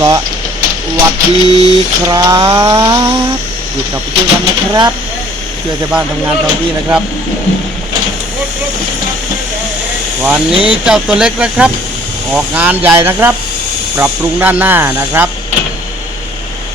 สวัสดีครับอยู่กับพี่กันนะครับเพื่อชาวบ้านทำงานตรงนี้นะครับ วันนี้เจ้าตัวเล็กนะครับ ออกงานใหญ่นะครับ ปรับปรุงด้านหน้านะครับ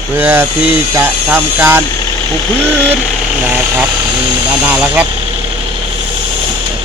เพื่อที่จะทำการปูพื้นนะครับนี่ด้านหน้าแล้วครับ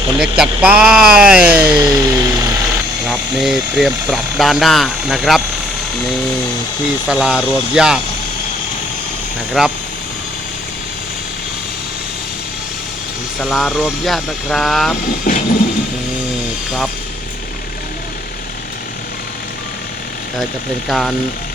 ตัวเล็กจัดไปครับนี่เตรียมปรับด้านหน้านะครับ นี่ที่สลารวมญาตินะครับที่สลารวมญาตินะครับนี่ครับก็จะเป็นการ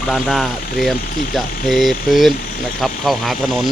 ด้านหน้าเตรียมที่จะเทพื้นนะครับ เข้าหาถนน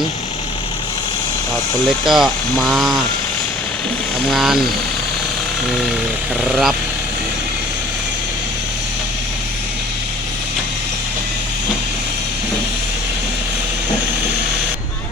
คนเล็กก็มาทำงานนี่ครับ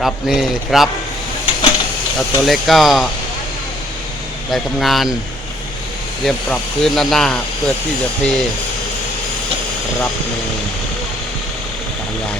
ครับนี่ครับแล้วตัวเล็กก็ได้ทำงานเตรียมปรับพื้นด้านหน้าเพื่อที่จะเทรับนี่การใหญ่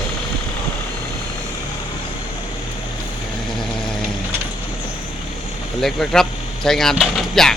ตัวเล็กนะครับใช้งานทุกอย่าง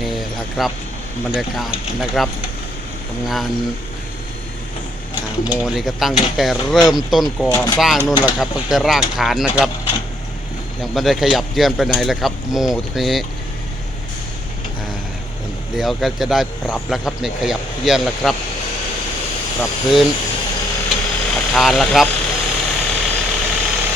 นี่แหละครับบรรยากาศนะครับทำงาน โมนี่ก็ตั้งตั้งแต่เริ่มต้นก่อสร้างนู่นแหละครับตั้งแต่รากฐานนะครับ ยังไม่ได้ขยับเยื่อนไปไหนเลยครับ โมตัวนี้เดี๋ยวก็จะได้ปรับแล้วครับในขยับเยื่อนแล้วครับ ปรับพื้นอาคารแล้วครับ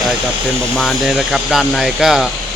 ก็จะเป็นประมาณนี้นะครับ ด้านในก็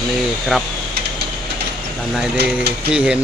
นี่ครับด้านในที่เห็น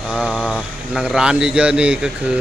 เอ่อนางร้านเยอะๆนี่ก็คือ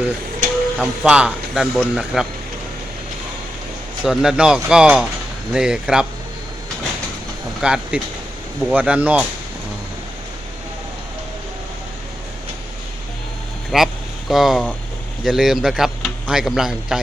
ทำฝ้าด้านบนนะครับ ส่วนด้านนอกก็นี่ครับทำการติดบัวด้านนอกอครับก็อย่าลืมนะครับให้กำลังใจ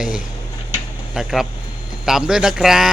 นะครับติดตามด้วยนะครั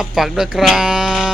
บ ฝากด้วยครับ